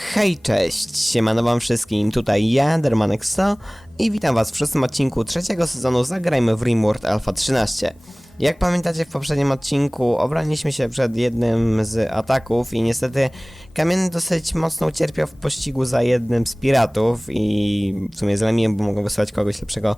Hej, cześć! Siemano wam wszystkim, tutaj ja, Dermanek100 i witam was w szóstym odcinku trzeciego sezonu Zagrajmy w Rimworld Alpha 13. Jak pamiętacie w poprzednim odcinku obroniliśmy się przed jednym z ataków i niestety Kamienny dosyć mocno ucierpiał w pościgu za jednym z piratów i w sumie zlemiłem, bo mogłem wysłać kogoś lepszego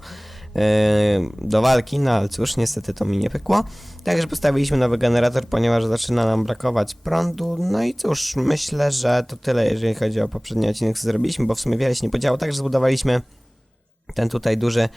do walki, no ale cóż, niestety to mi nie pykło. Także postawiliśmy nowy generator, ponieważ zaczyna nam brakować prądu. No i cóż, myślę, że to tyle, jeżeli chodzi o poprzedni odcinek, co zrobiliśmy, bo w sumie wiele się nie podziało. Także zbudowaliśmy ten tutaj duży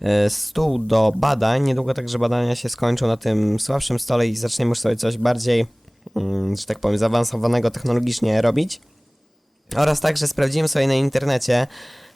e, stół do badań. Niedługo także badania się skończą na tym słabszym stole i zaczniemy już sobie coś bardziej, mm, że tak powiem, zaawansowanego technologicznie robić. Oraz także sprawdziłem sobie na internecie,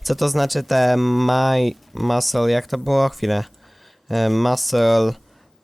co to znaczy te my muscle, jak to było? Chwilę. E, Muscle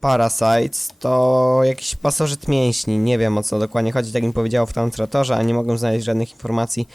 parasites to jakiś pasożyt mięśni. Nie wiem o co dokładnie chodzi, tak mi powiedziało w translatorze, a nie mogłem znaleźć żadnych informacji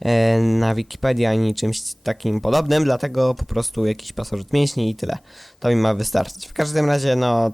e, na Wikipedii ani czymś takim podobnym, dlatego po prostu jakiś pasożyt mięśni i tyle. To mi ma wystarczyć. W każdym razie, no,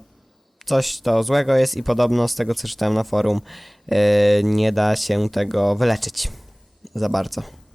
coś to złego jest i podobno z tego co czytałem na forum e, nie da się tego wyleczyć za bardzo.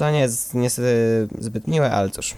To nie jest niestety zbyt miłe, ale cóż.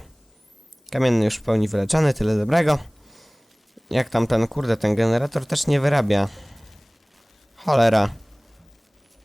Kamienny już w pełni wyleczony, tyle dobrego. Jak tam ten, kurde, ten generator też nie wyrabia. Cholera.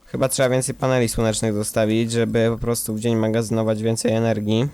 Chyba trzeba więcej paneli słonecznych dostawić, żeby po prostu w dzień magazynować więcej energii.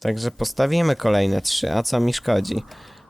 Także postawimy kolejne trzy, a co mi szkodzi?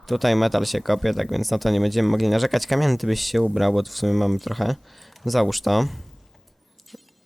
Tutaj metal się kopie, tak więc na to nie będziemy mogli narzekać. Kamienny byś się ubrał, bo tu w sumie mamy trochę. Załóż to.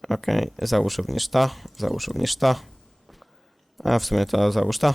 Okej, załóż również to, załóż również to. A w sumie to załóż to.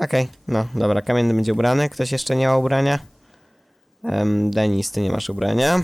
Okej, no dobra, kamienny będzie ubrany. Ktoś jeszcze nie ma ubrania? Um, Denis, ty nie masz ubrania.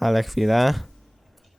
Ale chwilę.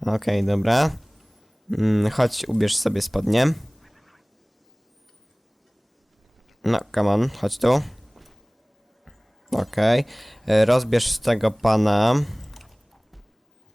Okej, dobra. Mm, chodź, ubierz sobie spodnie. No, come on, chodź tu. Okej. Rozbierz z tego pana.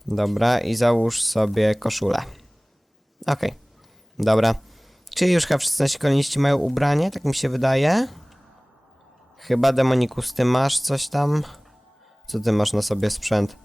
Dobra, i załóż sobie koszulę. Okej, dobra. Czyli już chyba wszyscy nasi koloniści mają ubranie, tak mi się wydaje. Chyba Demonikus, ty masz coś tam? Co ty masz na sobie sprzęt?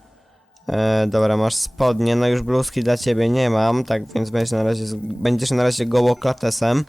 E, dobra, masz spodnie, no już bluzki dla ciebie nie mam, tak więc będziesz na razie, będziesz na razie gołoklatesem.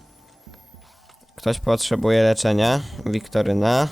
Ktoś potrzebuje leczenia, Wiktoryna.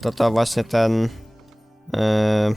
To to właśnie ten... E,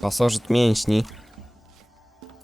pasożyt mięśni.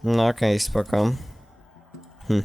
No okej, spoko. Hm.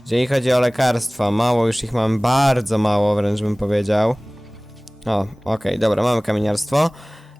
Jeżeli chodzi o lekarstwa, mało już ich mam, bardzo mało wręcz bym powiedział. O, okej, dobra, mamy kamieniarstwo.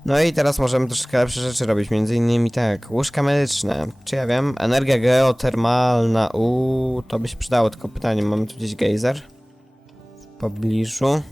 No i teraz możemy troszeczkę lepsze rzeczy robić, między innymi tak, łóżka medyczne, czy ja wiem, energia geotermalna, uuu, to by się przydało, tylko pytanie, mamy tu gdzieś gejzer? W pobliżu?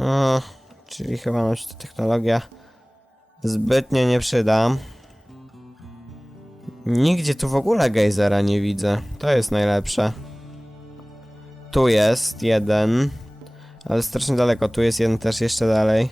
O, czyli chyba nam się ta technologia zbytnio nie przyda. Nigdzie tu w ogóle gejzera nie widzę. To jest najlepsze. Tu jest jeden. Ale strasznie daleko. Tu jest jeden też jeszcze dalej.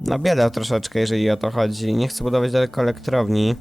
No biedę troszeczkę, jeżeli o to chodzi. Nie chcę budować daleko elektrowni.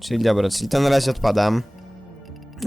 Czyli dobra, czyli to na razie odpadam.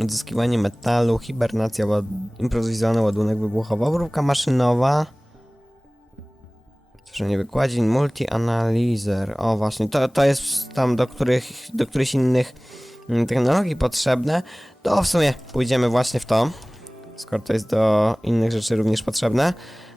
Odzyskiwanie metalu, hibernacja, ład... improwizowany ładunek wybuchowy, obróbka maszynowa. Tworzenie wykładzin, multi-analizer. O właśnie, to, to jest tam do których, do którychś innych mm, technologii potrzebne. To w sumie pójdziemy właśnie w to. Skoro to jest do innych rzeczy również potrzebne.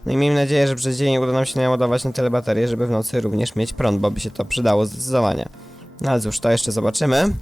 No i miejmy nadzieję, że przez dzień uda nam się naładować na tyle baterie, żeby w nocy również mieć prąd, bo by się to przydało zdecydowanie. No ale cóż, to jeszcze zobaczymy.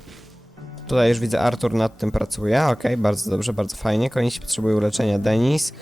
Tutaj już widzę, Artur nad tym pracuje. Okej, bardzo dobrze, bardzo fajnie. Koniec potrzebują leczenia Denis.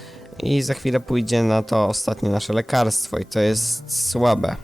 I za chwilę pójdzie na to ostatnie nasze lekarstwo i to jest słabe.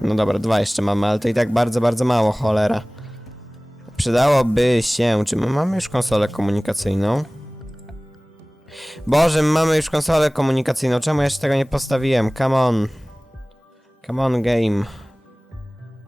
No dobra, dwa jeszcze mamy, ale to i tak bardzo, bardzo mało, cholera. Przydałoby się... Czy my mamy już konsolę komunikacyjną? Boże, my mamy już konsolę komunikacyjną, czemu jeszcze tego nie postawiłem? Come on. Come on, game.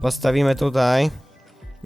Postawimy tutaj.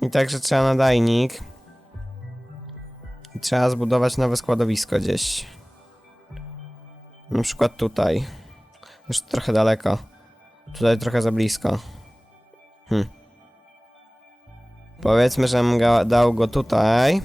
I także trzeba nadajnik. I trzeba zbudować nowe składowisko gdzieś. Na przykład tutaj. Już trochę daleko. Tutaj trochę za blisko. Hm. Powiedzmy, że ga- dał go tutaj.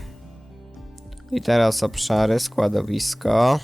I teraz obszary, składowisko.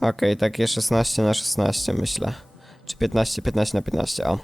Okej, takie 16 na 16 myślę. Czy 15, 15 na 15, o.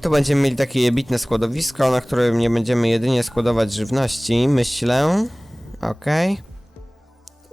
Tu będziemy mieli takie jebitne składowisko, na którym nie będziemy jedynie składować żywności, myślę. Okej.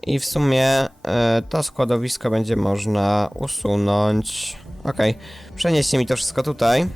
I w sumie e, to składowisko będzie można usunąć. Okej, przenieście mi to wszystko tutaj.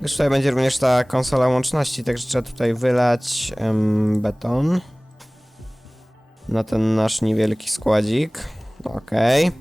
Gdyż tutaj będzie również ta konsola łączności, także trzeba tutaj wylać em, beton. Na ten nasz niewielki składzik. Okej.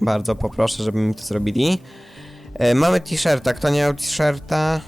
Bardzo poproszę, żeby mi to zrobili. E, mamy t-shirta. Kto nie miał t-shirta?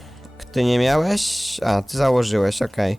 Ty nie miałeś? A, ty założyłeś, okej.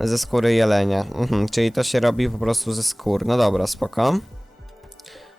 Ze skóry jelenia. Mhm, czyli to się robi po prostu ze skór. No dobra, spoko.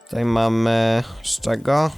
Tutaj mamy... z czego?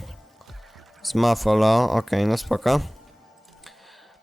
Z Mafolo, okej, no spoko.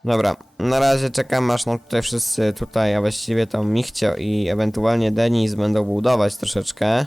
Dobra, na razie czekam aż nam tutaj wszyscy tutaj, a właściwie to Michcio i ewentualnie Denis będą budować troszeczkę.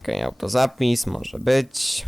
Okej, autozapis, może być.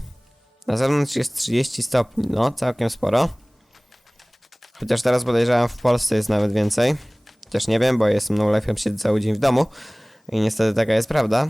Na zewnątrz jest 30 stopni, no całkiem sporo. Chociaż teraz podejrzewam w Polsce jest nawet więcej. Chociaż nie wiem, bo jestem life'em, siedzę cały dzień w domu. I niestety taka jest prawda.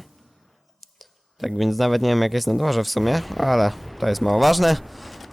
Tak więc nawet nie wiem jak jest na dworze w sumie, ale to jest mało ważne.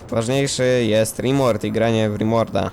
Ważniejszy jest Rimworld i granie w Rimworlda.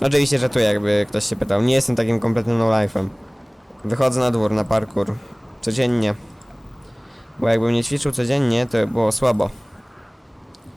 Oczywiście, że tu jakby ktoś się pytał, nie jestem takim kompletnym no life'em. Wychodzę na dwór, na parkour. Codziennie. Bo jakbym nie ćwiczył codziennie, to by było słabo.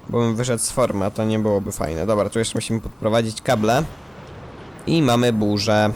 Bo bym wyszedł z formy, a to nie byłoby fajne. Dobra, tu jeszcze musimy podprowadzić kable. I mamy burzę.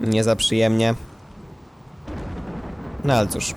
Nie za przyjemnie. No ale cóż.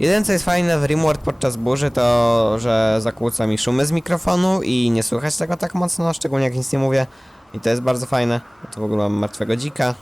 Jedyne co jest fajne w Rimworld podczas burzy to, że zakłóca mi szumy z mikrofonu i nie słychać tego tak mocno, szczególnie jak nic nie mówię. I to jest bardzo fajne. Tu w ogóle mam martwego dzika.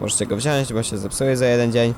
Możecie go wziąć, bo się zepsuje za jeden dzień.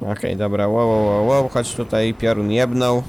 Okej, dobra, wow, wow, wow, wow, chodź tutaj, piorun jebnął.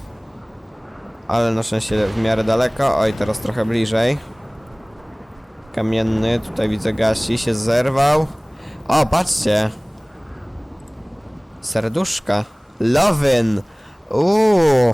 Ale na szczęście w miarę daleko, oj, teraz trochę bliżej. Kamienny, tutaj widzę gasi, się zerwał. O, patrzcie! Serduszka. Lovin! Uuu!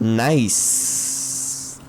Nice!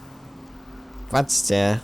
Patrzcie.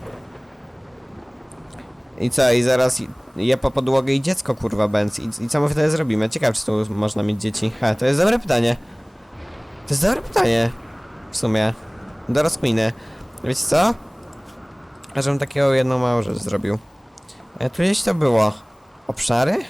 I co, i zaraz je po podłogę i dziecko kurwa bęc. I, I co my wtedy zrobimy? Ciekawe, czy tu można mieć dzieci. Ha, to jest dobre pytanie. To jest dobre pytanie. W sumie. Do rozkminy. Wiecie co? Żebym takiego jedną małą rzecz zrobił. E, tu gdzieś to było. Obszary?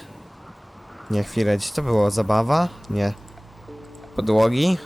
Nie, chwilę, gdzieś to było? Zabawa? Nie. Podłogi?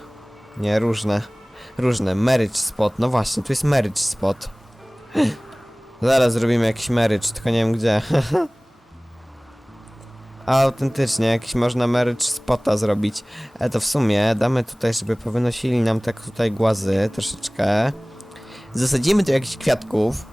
Nie, różne. Różne. Marriage spot. No właśnie, tu jest marriage spot. Zaraz zrobimy jakiś marriage, tylko nie wiem gdzie. Autentycznie, jakiś można marriage spota zrobić. E to w sumie damy tutaj, żeby powynosili nam tak tutaj głazy troszeczkę. Zasadzimy tu jakichś kwiatków.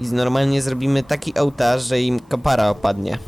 I normalnie zrobimy taki ołtarz, że im kopara opadnie.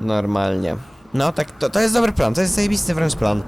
Normalnie. No tak, to, to jest dobry plan, to jest zajebisty wręcz plan.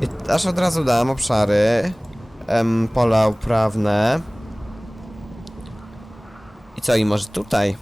I aż od razu dam obszary. Em, pola uprawne. I co, i może tutaj?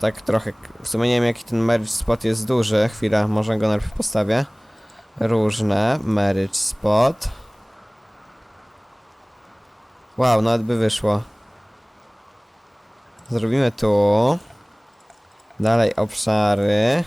Tak trochę, w sumie nie wiem jaki ten marriage spot jest duży. Chwila, może go najpierw postawię. Różne, marriage spot. Wow, nawet by wyszło. Zrobimy tu. Dalej obszary.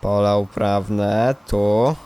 Pola uprawne. Tu.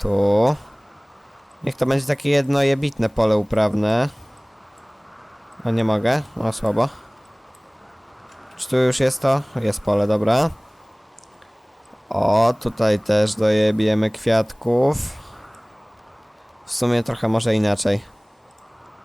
Tu. Niech to będzie takie jedno jebitne pole uprawne. O, nie mogę. O, słabo. Czy tu już jest to? Jest pole, dobra. O, tutaj też dojebiemy kwiatków. W sumie trochę może inaczej.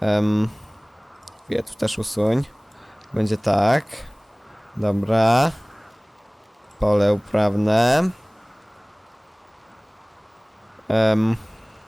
Um, tu też usuń. Będzie tak. Dobra. Pole uprawne. Em,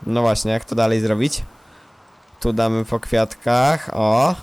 no właśnie, jak to dalej zrobić? Tu damy po kwiatkach, o.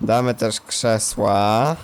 Damy też krzesła.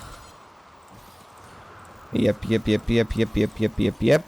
Jep, jep, jep, jep, jep, jep, jep, jep, jep.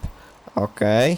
Okej.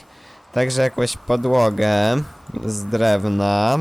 Także jakąś podłogę z drewna.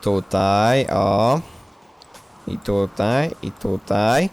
Tutaj, o. I tutaj, i tutaj.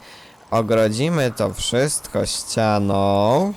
Ogrodzimy to wszystko ścianą.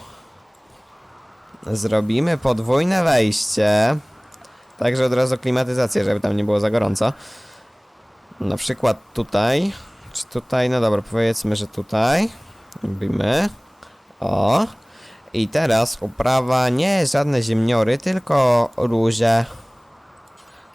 Zrobimy podwójne wejście. Także od razu klimatyzację, żeby tam nie było za gorąco. Na przykład tutaj. Czy tutaj? No dobra, powiedzmy, że tutaj. Robimy. O. I teraz uprawa nie żadne ziemniory, tylko róże.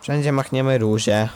Wszędzie machniemy róże.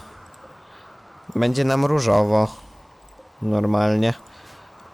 Będzie nam różowo. Normalnie.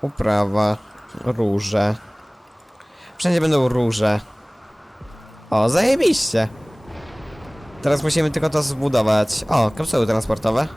Uprawa, róże. Wszędzie będą róże. O, zajebiście. Teraz musimy tylko to zbudować. O, kapsuły transportowe.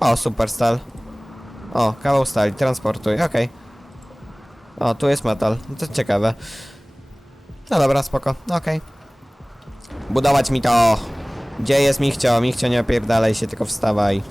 O, super stal. O, kawał stali, transportuj, okej. O, tu jest metal, No to ciekawe. No dobra, spoko, okej. Budować mi to! Gdzie jest Michcio? Michcio, nie opierdalaj się, tylko wstawaj.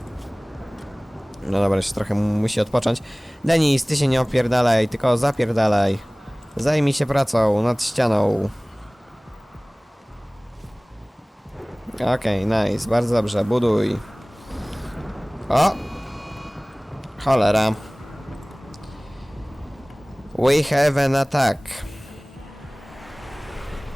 No dobra, jeszcze trochę mu- musi odpocząć. Denis, ty się nie opierdalaj, tylko zapierdalaj. Zajmij się pracą nad ścianą. Okej, nice, bardzo dobrze, buduj. O! Cholera. We have an attack.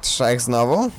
Trzech znowu?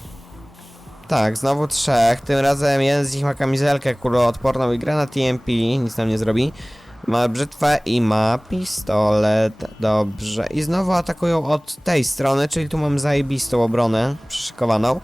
Tak, znowu trzech. Tym razem jeden z nich ma kamizelkę kuloodporną i granat TMP, nic nam nie zrobi. Ma brzytwę i ma pistolet. Dobrze. I znowu atakują od tej strony, czyli tu mam zajebistą obronę przyszykowaną.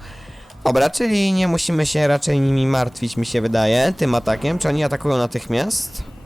Dobra, czyli nie musimy się raczej nimi martwić, mi się wydaje, tym atakiem. Czy oni atakują natychmiast?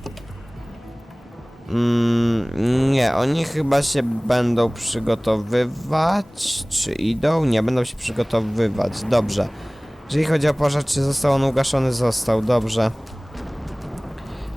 Mm, nie, oni chyba się będą przygotowywać. Czy idą? Nie, będą się przygotowywać. Dobrze. Jeżeli chodzi o pożar, czy został on ugaszony, został. Dobrze.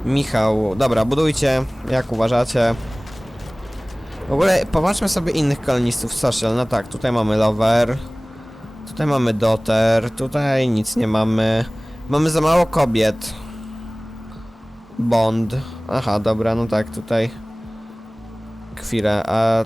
Michał, dobra, budujcie, jak uważacie. W ogóle popatrzmy sobie innych kolonistów social. No tak, tutaj mamy Lover. Tutaj mamy Doter, tutaj nic nie mamy. Mamy za mało kobiet. Bond. Aha, dobra, no tak, tutaj. Chwilę, a...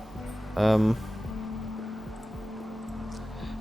em,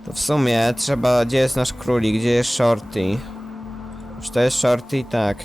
to w sumie trzeba... Gdzie jest nasz królik? Gdzie jest Shorty? Czy to jest Shorty? Tak.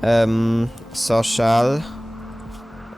Em, social.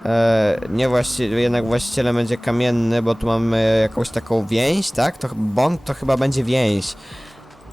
E, nie właściciel, jednak właścicielem będzie kamienny, bo tu mamy jakąś taką więź, tak? To Bond to chyba będzie więź.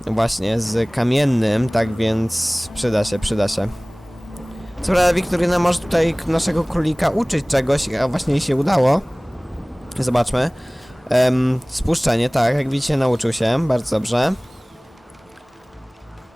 Właśnie, z kamiennym, tak więc przyda się, przyda się. Co prawda Wiktoryna może tutaj naszego królika uczyć czegoś, a właśnie jej się udało. Zobaczmy. Um, spuszczenie, tak, jak widzicie nauczył się, bardzo dobrze.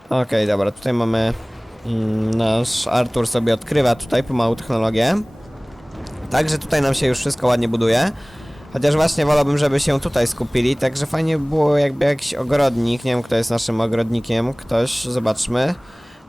Okej, dobra, tutaj mamy... Mm, nasz Artur sobie odkrywa tutaj pomału technologię. Także tutaj nam się już wszystko ładnie buduje. Chociaż właśnie wolałbym, żeby się tutaj skupili, także fajnie by było jakby jakiś ogrodnik, nie wiem kto jest naszym ogrodnikiem, ktoś, zobaczmy.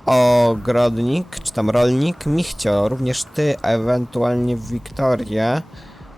Ogrodnik, czy tam rolnik, Michcio, również ty, ewentualnie Wiktoria.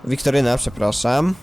Wiktoryna, przepraszam.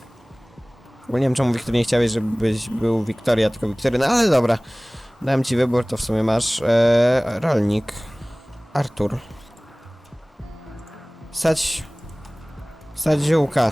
Bo nie wiem czemu Wiktor nie chciałeś, żebyś był Wiktoria, tylko Wiktoryna, ale dobra. Dałem ci wybór, to w sumie masz. Eee, rolnik. Artur. Sać. Sać ziółka.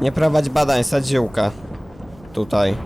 Nie prowadź badań, sać ziółka. Tutaj.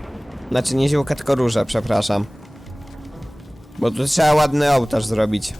Znaczy nie ziółka, tylko róże, przepraszam. Bo tu trzeba ładny ołtarz zrobić.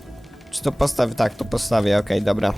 Czy to postawię? Tak, to postawię, okej, dobra.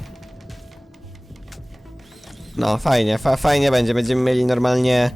No, fajnie, fa fajnie będzie. Będziemy mieli normalnie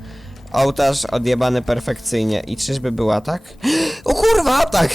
ołtarz odjebany perfekcyjnie. I czyżby był atak? O kurwa, atak!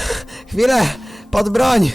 Chwilę! Pod broń!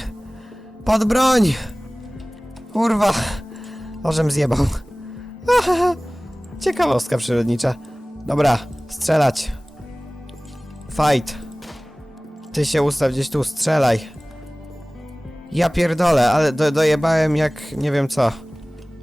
Pod broń! Kurwa! Ożem zjebał. Ciekawostka przyrodnicza. Dobra, strzelać. Fight. Ty się ustaw gdzieś tu, strzelaj. Ja pierdolę, ale do, dojebałem jak nie wiem co.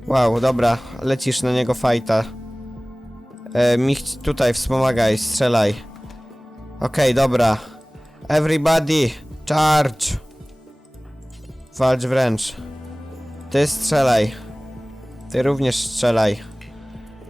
Wow, dobra, lecisz na niego fajta. E, Mich tutaj wspomagaj, strzelaj. Okej, dobra. Everybody, charge. Walcz wręcz. Ty strzelaj. Ty również strzelaj.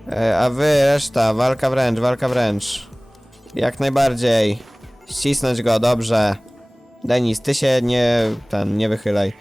E, a wy, reszta, walka wręcz, walka wręcz. Jak najbardziej. Ścisnąć go, dobrze. Denis, ty się nie... ten, nie wychylaj.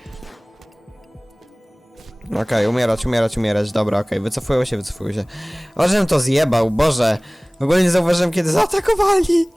Okej, umierać, umierać, umierać, dobra, okej, wycofują się, wycofują się. Żebym to zjebał, Boże. W ogóle nie zauważyłem, kiedy zaatakowali.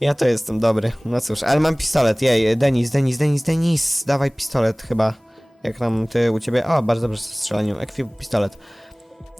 Ja to jestem dobry, no cóż, ale mam pistolet, jej, Denis, Denis, Denis, Denis, dawaj pistolet chyba. Jak tam ty u ciebie, o, bardzo dobrze z strzelaniem, ekwip pistolet.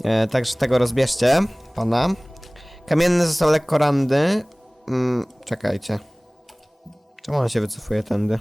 E, także tego rozbierzcie, pana. Kamienny został lekko randy. Mm, czekajcie. Czemu on się wycofuje tędy?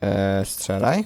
Eee, strzelaj.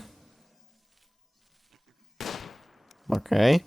Okej.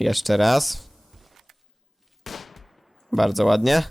Jeszcze raz. Bardzo ładnie.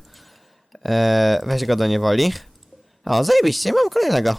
Eee, weź go do niewoli. O, zajebiście, mam kolejnego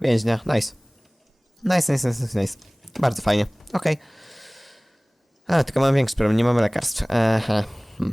więźnia. Nice. Nice, nice, nice, nice. Bardzo fajnie. Okej. A, tylko mam większy problem, nie mamy lekarstw. Aha.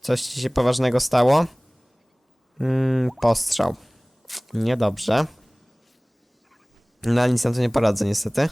Coś ci się poważnego stało? Mm, postrzał. Niedobrze. No ale nic na to nie poradzę niestety.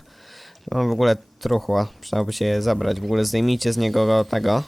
Mam w ogóle truchła. Przydałoby się je zabrać. W ogóle zdejmijcie z niego tego.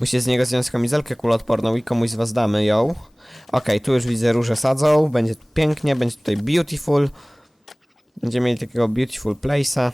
Musicie z niego zdjąć kamizelkę kuloodporną i komuś z was damy ją. Okej, tu już widzę róże sadzą. Będzie pięknie, będzie tutaj beautiful. Będziemy mieli takiego beautiful place'a.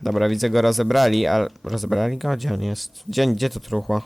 Dobra, widzę go rozebrali, ale... Rozebrali go? Gdzie on jest? Gdzie, gdzie to truchło?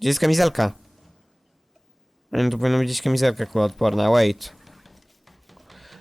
Gdzie jest kamizelka? Nie, tu powinna być gdzieś kamizelka kuloodporna, wait.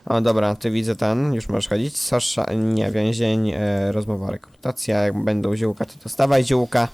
O, dobra, ty widzę ten, już możesz chodzić. Sasza, nie, więzień, e, rozmowa, rekrutacja, jak będą ziółka, to dostawaj ziółka.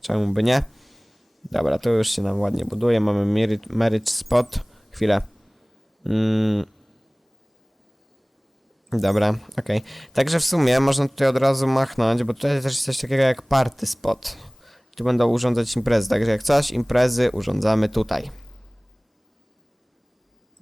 Czemu by nie? Dobra, to już się nam ładnie buduje, mamy marriage spot. Chwilę. Mm. Dobra, okej. Także w sumie można tutaj od razu machnąć, bo tutaj też jest coś takiego jak party spot. Tu będą urządzać imprezy, także jak coś, imprezy urządzamy tutaj.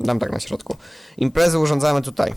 Dam tak na środku. Imprezy urządzamy tutaj.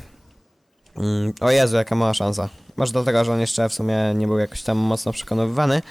Mm, o Jezu, jaka mała szansa. Może dlatego, że on jeszcze w sumie nie był jakoś tam mocno przekonywany.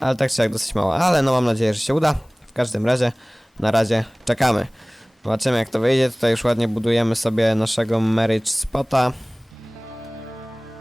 Ale tak czy jak dosyć mało. Ale no mam nadzieję, że się uda. W każdym razie, na razie czekamy. Zobaczymy jak to wyjdzie. Tutaj już ładnie budujemy sobie naszego marriage spota.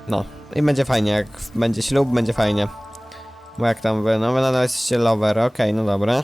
No. I będzie fajnie. Jak będzie ślub, będzie fajnie. Bo jak tam wy? No wy nadal jesteście lover. Okej, no dobra.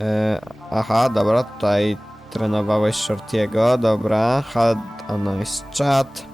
E, aha, dobra, tutaj trenowałeś Shortiego, dobra. Had a nice chat.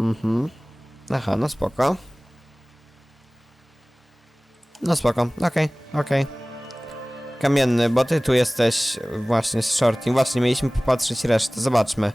Mhm. Aha, no spoko. No spoko, okej, okej. Kamienny, bo ty tu jesteś właśnie z Shortim. Właśnie, mieliśmy popatrzeć resztę, zobaczmy.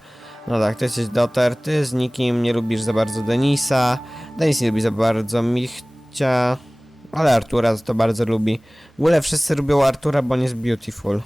No tak, ty jesteś Doter, ty z nikim nie lubisz za bardzo Denisa. Denis nie lubi za bardzo Michcia. Ale Artura to bardzo lubi. W ogóle wszyscy lubią Artura, bo on jest beautiful.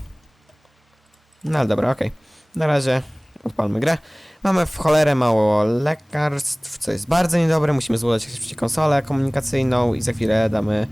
No ale dobra, okej. Na razie odpalmy grę. Mamy w cholerę mało lekarstw, co jest bardzo niedobre. Musimy zbudować jakąś konsolę komunikacyjną i za chwilę damy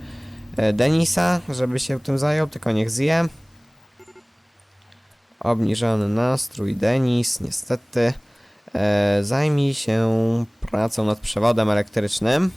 e, Denisa, żeby się tym zajął, tylko niech zje. Obniżony nastrój Denis, niestety. E, zajmij się pracą nad przewodem elektrycznym.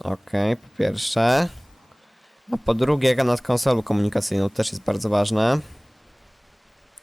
Okej, po pierwsze. A po drugie, nad konsolą komunikacyjną też jest bardzo ważne.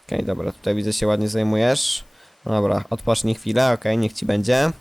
Okej, dobra, tutaj widzę się ładnie zajmujesz. No Dobra, odpocznij chwilę, okej, niech ci będzie.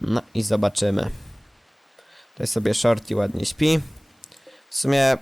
No i zobaczymy. Tutaj sobie Shorty ładnie śpi. W sumie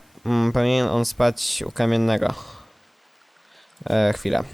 powinien on spać u kamiennego. E, chwilę.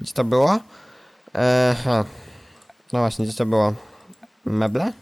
Gdzie to było? E, ha. No właśnie, gdzie to było? Meble?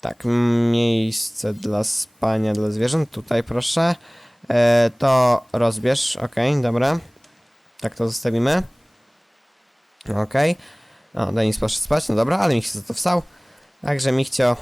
Tak, miejsce dla spania dla zwierząt. Tutaj proszę. E, to rozbierz. Okej, dobra. Tak to zostawimy. Okej. O, Denis poszedł spać. No dobra, ale Mich za to wstał. Także Michcio,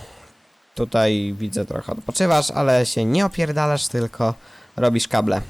tutaj widzę trochę odpoczywasz, ale się nie opierdalasz, tylko robisz kable.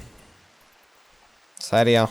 Serio?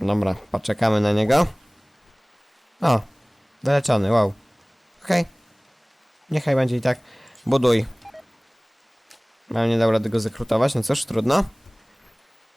Dobra, poczekamy na niego. O, wyleczony, wow. Okej. Niechaj będzie i tak. Buduj. Ale nie dał rady go zakrutować, no cóż, trudno.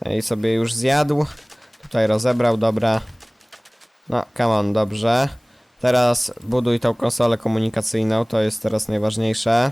I sobie już zjadł. Tutaj rozebrał, dobra. No, come on, dobrze. Teraz buduj tą konsolę komunikacyjną, to jest teraz najważniejsze.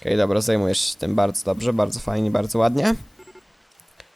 Okej, dobra, zajmujesz się tym bardzo dobrze, bardzo fajnie, bardzo ładnie.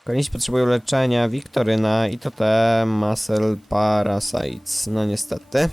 Koniec potrzebują leczenia, Wiktoryna i to te muscle parasites. No niestety.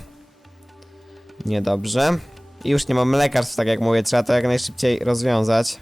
Niedobrze. I już nie mam lekarstw, tak jak mówię, trzeba to jak najszybciej rozwiązać.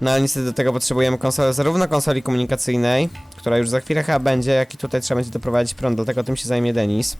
No ale niestety do tego potrzebujemy konsoli, zarówno konsoli komunikacyjnej, która już za chwilę chyba będzie, jak i tutaj trzeba będzie doprowadzić prąd, dlatego tym się zajmie Denis.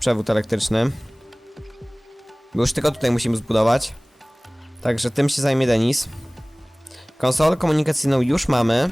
Przewód elektryczny. Bo już tylko tutaj musimy zbudować. Także tym się zajmie Denis. Konsolę komunikacyjną już mamy.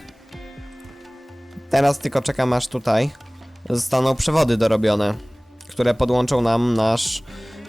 Teraz tylko czekam aż tutaj zostaną przewody dorobione, które podłączą nam nasz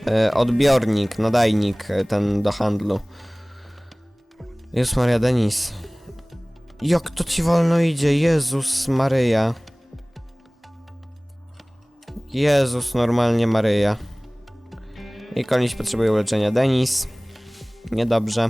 e, odbiornik, nadajnik e, ten do handlu. Jezus Maria Denis. Jak to ci wolno idzie? Jezus Maryja. Jezus, normalnie Maryja. I koniec potrzebuje uleczenia. Denis. Niedobrze.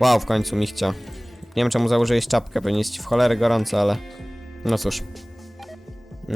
Wow, w końcu Michcio. Nie wiem czemu założyłeś czapkę, pewnie jest ci w cholerę gorąco, ale... No cóż.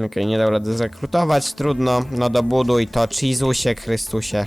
Okej, nie dał rady zrekrutować, trudno. No dobuduj to, Jezusie Chrystusie.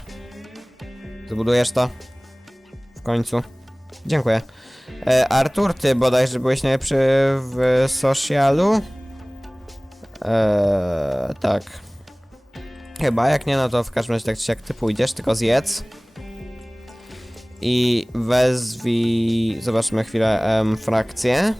Zbudujesz to? W końcu. Dziękuję. E, Artur, ty bodajże byłeś najlepszy w socialu? E, tak. Chyba, jak nie, no to w każdym razie tak czy siak ty pójdziesz, tylko zjedz. I wezwij, zobaczmy chwilę, em, frakcję.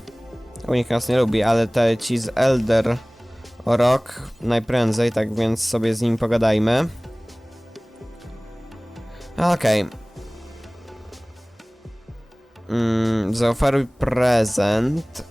Unik nas nie lubi, ale te ci z Elder Rock najprędzej, tak więc sobie z nim pogadajmy. Okej. Mm, zaoferuj prezent.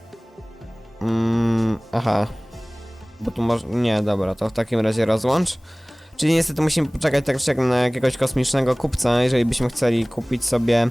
Mm, aha. Bo tu może... Nie, dobra, to w takim razie rozłącz. Czyli niestety musimy poczekać tak siak na jakiegoś kosmicznego kupca, jeżeli byśmy chcieli kupić sobie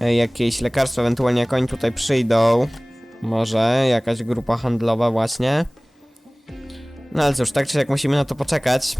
e, jakieś lekarstwa, ewentualnie jak oni tutaj przyjdą. Może jakaś grupa handlowa właśnie. No ale cóż, tak czy siak musimy na to poczekać.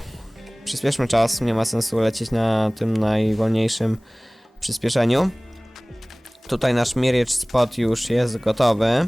Przyspieszmy czas, nie ma sensu lecieć na tym najwolniejszym przyspieszeniu. Tutaj nasz Mirage Spot już jest gotowy.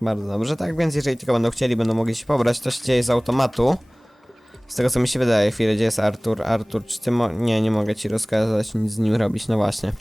Bardzo dobrze, tak więc jeżeli tylko będą chcieli, będą mogli się pobrać, to się dzieje z automatu. Z tego co mi się wydaje, chwilę, gdzie jest Artur? Artur, czy ty. Nie, nie mogę ci rozkazać nic z nim robić, no właśnie.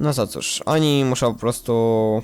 No co cóż, oni muszą po prostu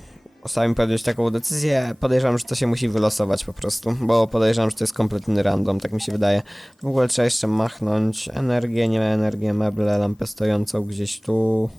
sami podjąć taką decyzję. Podejrzewam, że to się musi wylosować po prostu, bo podejrzewam, że to jest kompletny random, tak mi się wydaje. W ogóle trzeba jeszcze machnąć energię, nie ma energię, meble, lampę stojącą gdzieś tu.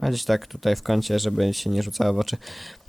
A gdzieś tak tutaj w kącie, żeby się nie rzucało w oczy.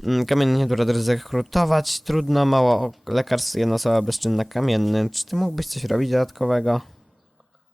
Mm, Kamienny nie da zrekrutować. Trudno, mało lekarstw, jedna osoba bezczynna kamienny. Czy ty mógłbyś coś robić dodatkowego?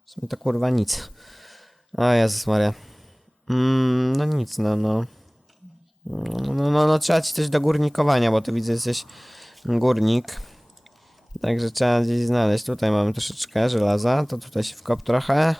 W sumie to kurwa nic. O Jezus Maria. Mm, no nic, no, no. No, no, no, no, trzeba ci coś do górnikowania, bo tu widzę, jesteś górnik. Także trzeba gdzieś znaleźć. Tutaj mamy troszeczkę żelaza, to tutaj się wkop trochę.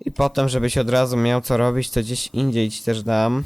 I potem, żebyś od razu miał co robić, to gdzieś indziej ci też dam.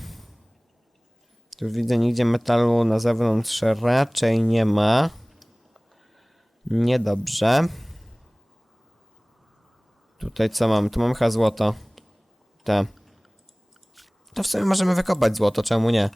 Tu widzę nigdzie metalu na zewnątrz raczej nie ma. Niedobrze. Tutaj co mam? Tu mam chyba złoto. Te. To w sumie możemy wykopać złoto, czemu nie?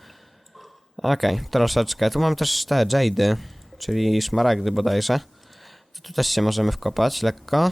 Okej, troszeczkę. Tu mam też te jady, czyli szmaragdy bodajże. To tu też się możemy wkopać lekko.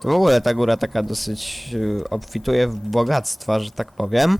To w ogóle ta góra taka dosyć y, obfituje w bogactwa, że tak powiem.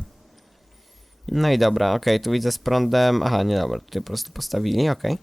No i dobra, okej, tu widzę z prądem. Aha, nie dobra, tutaj po prostu postawili, okej.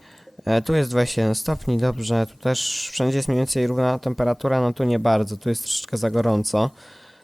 E, Tu jest 21 stopni, dobrze. Tu też wszędzie jest mniej więcej równa temperatura, no tu nie bardzo, tu jest troszeczkę za gorąco.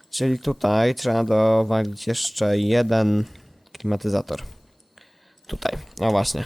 Czyli tutaj trzeba dowalić jeszcze jeden klimatyzator. Tutaj, o właśnie.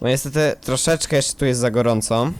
No niestety troszeczkę jeszcze tu jest za gorąco.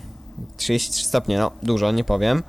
33 stopnie, no dużo, nie powiem.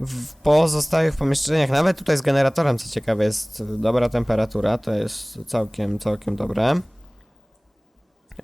W pozostałych pomieszczeniach, nawet tutaj z generatorem, co ciekawe, jest dobra temperatura, to jest całkiem, całkiem dobre.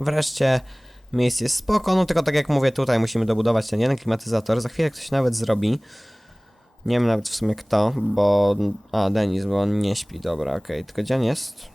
Wreszcie miejsc jest spoko, no tylko tak jak mówię, tutaj musimy dobudować ten jeden klimatyzator, za chwilę ktoś nawet zrobi. Nie wiem nawet w sumie kto, bo... A, Denis, bo on nie śpi, dobra, okej, tylko gdzie on jest?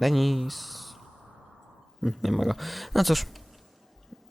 Denis... Hm, Nie ma go. No cóż,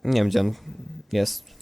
nie wiem gdzie on jest.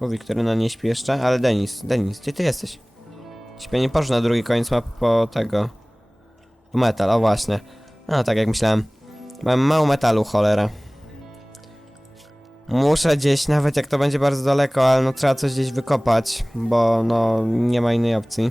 Bo Wiktoryna nie śpi jeszcze, ale Denis, Denis, gdzie ty jesteś? Śpię nie poszedł na drugi koniec mapy po tego... Po metal, o właśnie. No tak jak myślałem. Mam mało metalu, cholera. Muszę gdzieś, nawet jak to będzie bardzo daleko, ale no trzeba coś gdzieś wykopać, bo no nie ma innej opcji.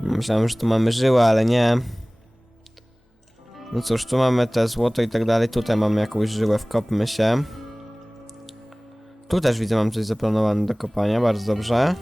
Myślałem, że tu mamy żyłę, ale nie. No cóż, tu mamy te złoto i tak dalej, tutaj mamy jakąś żyłę, wkopmy się. Tu też widzę, mam coś zaplanowane do kopania, bardzo dobrze.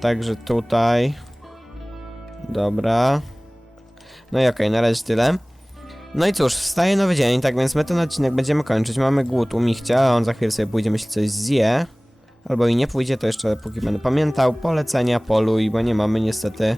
Także tutaj. Dobra. No i okej, na razie tyle. No i cóż, wstaje nowy dzień, tak więc my ten odcinek będziemy kończyć. Mamy głód u Michcia, a on za chwilę sobie pójdzie, myśli coś zje. Albo i nie pójdzie, to jeszcze póki będę pamiętał. Polecenia poluj, bo nie mamy niestety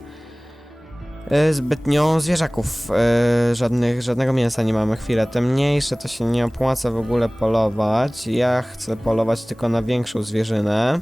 zbytnio zwierzaków. E, żadnych, żadnego mięsa nie mamy chwilę. Te mniejsze to się nie opłaca w ogóle polować. Ja chcę polować tylko na większą zwierzynę.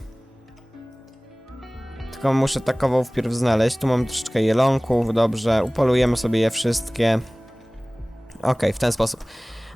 Tylko muszę takową wpierw znaleźć. Tu mam troszeczkę jelonków, dobrze. Upolujemy sobie je wszystkie. Okej, w ten sposób.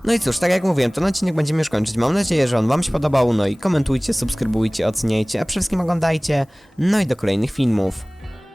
No i cóż, tak jak mówiłem, ten odcinek będziemy już kończyć. Mam nadzieję, że on wam się podobał. No i komentujcie, subskrybujcie, oceniajcie, a przede wszystkim oglądajcie. No i do kolejnych filmów.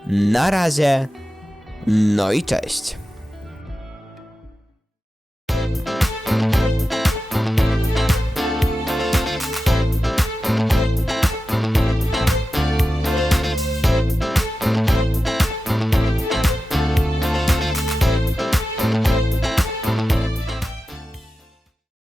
Na razie. No i cześć.